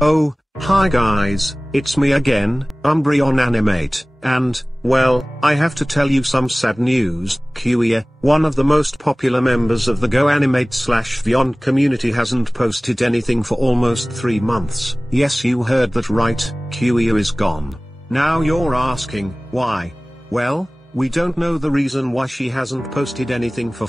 Oh, hi guys, it's me again, Umbreon Animate, and, well, I have to tell you some sad news, Cewyah, one of the most popular members of the GoAnimate slash Vyond community hasn't posted anything for almost three months. Yes you heard that right, Cewyah is gone. Now you're asking, why? Well, we don't know the reason why she hasn't posted anything for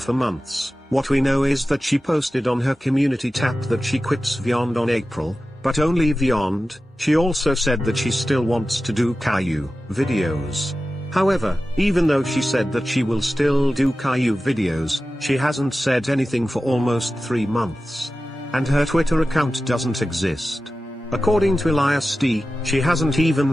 for months. What we know is that she posted on her community tab that she quits Vyond on April, but only Vyond, she also said that she still wants to do Caillou videos. However, even though she said that she will still do Caillou videos, she hasn't said anything for almost 3 months. And her Twitter account doesn't exist. According to Elias D, she hasn't even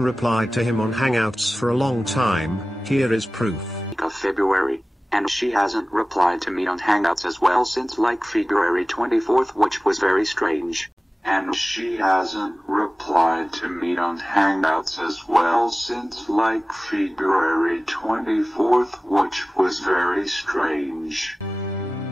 replied to him on Hangouts for a long time, here is proof. Of February, and she hasn't replied to me on Hangouts as well since like February 24th which was very strange and she hasn't replied to me on Hangouts as well since like February 24th, which was very strange.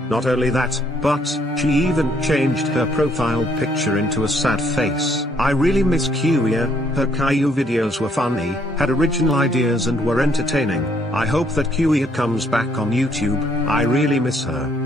Not only that, but, she even changed her profile picture into a sad face. I really miss Cewyah, her Caillou videos were funny, had original ideas and were entertaining. I hope that Cewyah comes back on YouTube, I really miss her.